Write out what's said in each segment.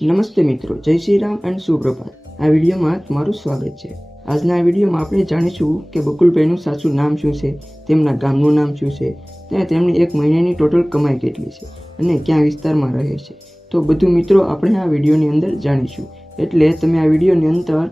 નમસ્તે મિત્રો, જય શ્રી રામ એન્ડ સુપ્રભાત. આ વિડીયોમાં તમારું સ્વાગત છે. આજના વિડીયોમાં આપણે જાણીશું કે બકુલભાઈનું સાચું નામ શું છે, તેમના ગામનું નામ શું છે ત્યાં તેમની એક મહિનાની ટોટલ કમાઈ કેટલી છે અને ક્યાં વિસ્તારમાં રહે છે. તો બધું મિત્રો આપણે આ વિડીયોની અંદર જાણીશું. એટલે તમે આ વિડીયોની અંદર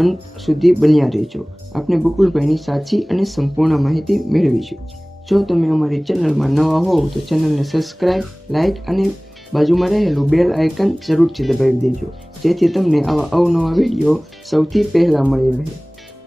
અંત સુધી બન્યા રહેજો. આપણે બકુલભાઈની સાચી અને સંપૂર્ણ માહિતી મેળવીશું. જો તમે અમારી ચેનલમાં નવા હોવ તો ચેનલને સબસ્ક્રાઇબ લાઇક અને બાજુમાં રહેલું બેલ આઇકન જરૂરથી દબાવી દેજો, જેથી તમને આવા અવનવા વીડિયો સૌથી પહેલાં મળી રહે.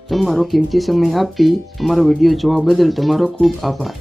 તમારો કિંમતી સમય આપી અમારો વીડિયો જોવા બદલ તમારો ખૂબ આભાર.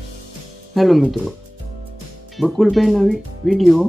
હેલો મિત્રો, બકુલભાઈનો વીડિયો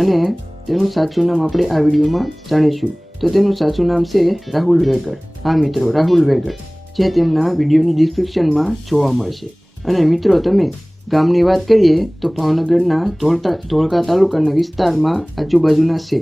અને તેનું સાચું નામ આપણે આ વિડીયોમાં જાણીશું. તો તેનું સાચું નામ છે રાહુલ વેગડ. હા મિત્રો, રાહુલ વેગડ, જે તેમના વિડીયોની ડિસ્ક્રિપ્શનમાં જોવા મળશે. અને મિત્રો, તમે ગામની વાત કરીએ તો ભાવનગરના ધોળતા ધોળકા તાલુકાના વિસ્તારમાં આજુબાજુના છે.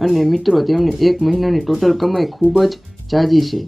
અને મિત્રો, તેમને એક મહિનાની ટોટલ કમાઈ ખૂબ જ જાજી છે.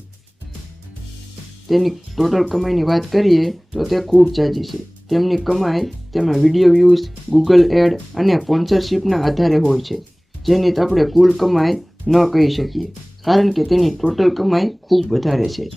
તેની ટોટલ કમાઈની વાત કરીએ તો તે ખૂબ જાજી છે. તેમની કમાઈ તેમના વીડિયો વ્યૂઝ, ગૂગલ એડ અને સ્પોન્સરશિપના આધારે હોય છે, જેની આપણે કુલ કમાઈ ન કહી શકીએ, કારણ કે તેની ટોટલ કમાઈ ખૂબ વધારે છે.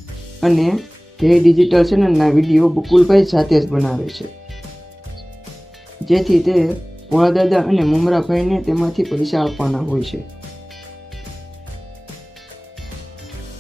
અને તે ડિજિટલ ચેનલના વીડિયો બકુલભાઈ જાતે જ બનાવે છે. જેથી તે ભોળાદાદા અને મુમરાભાઈને તેમાંથી પૈસા આપવાના હોય છે.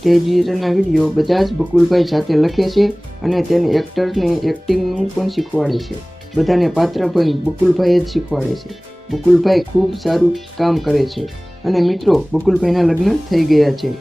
તે ડિજિટલના વીડિયો બધા જ બકુલભાઈ જાતે લખે છે અને તેને એક્ટરને એક્ટિંગનું પણ શીખવાડે છે. બધાને પાત્ર પણ બકુલભાઈ જ શીખવાડે છે. બકુલભાઈ ખૂબ સારું કામ કરે છે. અને મિત્રો, બકુલભાઈના લગ્ન થઈ ગયા છે.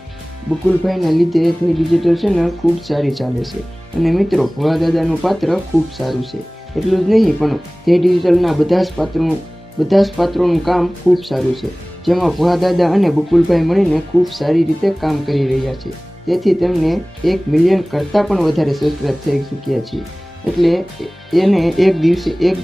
બકુલભાઈના લીધે તે ડિજિટલ છે ને ખૂબ સારી ચાલે છે. અને મિત્રો ભોળાદાદાનું પાત્ર ખૂબ સારું છે. એટલું જ નહીં, પણ તે ડિજિટલના બધા જ પાત્રોનું, બધા જ પાત્રોનું કામ ખૂબ સારું છે. જેમાં ભોળાદાદા અને બકુલભાઈ મળીને ખૂબ સારી રીતે કામ કરી રહ્યા છે. તેથી તેમને એક મિલિયન કરતાં પણ વધારે સબસ્ક્રાઈબ થઈ ચૂક્યા છે એટલે એને એક દિવસે એક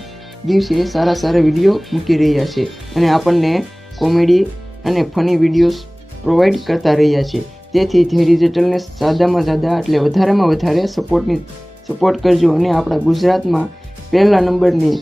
દિવસે સારા સારા વીડિયો મૂકી રહ્યા છે. અને આપણને કોમેડી અને ફની વિડીયોઝ પ્રોવાઈડ કરતા રહ્યા છે. તેથી જે ડિજિટલને સાદામાં સાદા એટલે વધારેમાં વધારે સપોર્ટની સપોર્ટ કરજો અને આપણા ગુજરાતમાં પહેલા નંબરની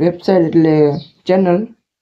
વેબસાઇટ એટલે ચેનલ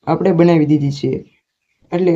આપણે બનાવી દીધી છે. એટલે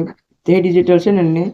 તે ડિજિટલ ચેનલને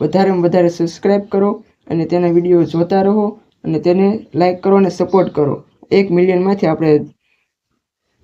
વધારેમાં વધારે સબસ્ક્રાઈબ કરો અને તેના વીડિયો જોતા રહો અને તેને લાઈક કરો અને સપોર્ટ કરો. એક મિલિયનમાંથી આપણે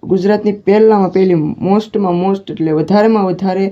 ગુજરાતની પહેલામાં પહેલી મોસ્ટમાં મોસ્ટ એટલે વધારેમાં વધારે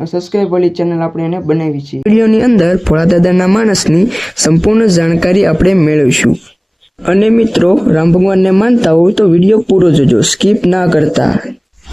સબસ્ક્રાઈબ વાળી ચેનલ આપણે એને બનાવી છે. વિડીયોની અંદર ભોળાદાદાના માણસની સંપૂર્ણ જાણકારી આપણે મેળવીશું. અને મિત્રો, રામ ભગવાનને માનતા હોય તો વીડિયો પૂરો જોજો. સ્કીપ ના કરતા.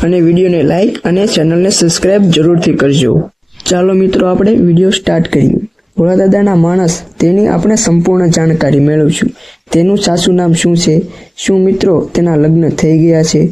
અને વિડીયોને લાઇક અને ચેનલને સબસ્ક્રાઇબ જરૂરથી કરજો. ચાલો મિત્રો, આપણે વીડિયો સ્ટાર્ટ કરીએ. ભોળાદાદાના માણસ, તેની આપણે સંપૂર્ણ જાણકારી મેળવશું. તેનું સાચું નામ શું છે? શું મિત્રો, તેના લગ્ન થઈ ગયા છે?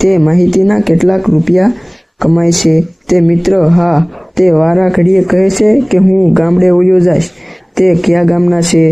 તે માહિતીના કેટલાક રૂપિયા કમાય છે. તે મિત્ર, હા, તે વારા ઘડીએ કહે છે કે હું ગામડે વયો જઈશ. તે કયા ગામના છે?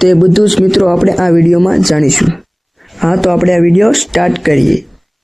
તે બધું જ મિત્રો આપણે આ વિડીયોમાં જાણીશું. હા, તો આપણે આ વીડિયો સ્ટાર્ટ કરીએ.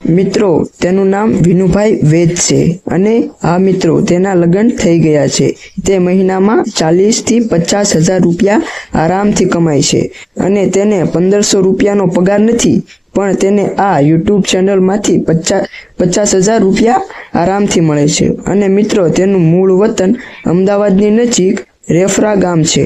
મિત્રો, તેનું નામ વિનુભાઈ વેદ છે અને આ મિત્રો તેના લગ્ન થઈ ગયા છે. તે મહિનામાં ચાલીસથી પચાસ હજાર રૂપિયા આરામથી કમાય છે અને તેને પંદરસો રૂપિયાનો પગાર નથી, પણ તેને આ યુટ્યુબ ચેનલમાંથી પચાસ પચાસ હજાર રૂપિયા આરામથી મળે છે. અને મિત્રો, તેનું મૂળ વતન અમદાવાદની નજીક રેફરા ગામ છે.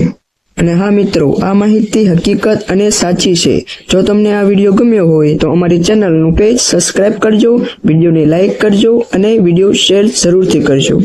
અને હા મિત્રો, આ માહિતી હકીકત અને સાચી છે. જો તમને આ વીડિયો ગમ્યો હોય તો અમારી ચેનલનું પેજ સબસ્ક્રાઇબ કરજો, વિડીયોને લાઇક કરજો અને વીડિયો શેર જરૂરથી કરજો.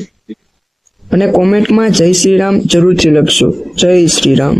અને કોમેન્ટમાં જય શ્રી રામ જરૂરથી લખશો જય શ્રી રામ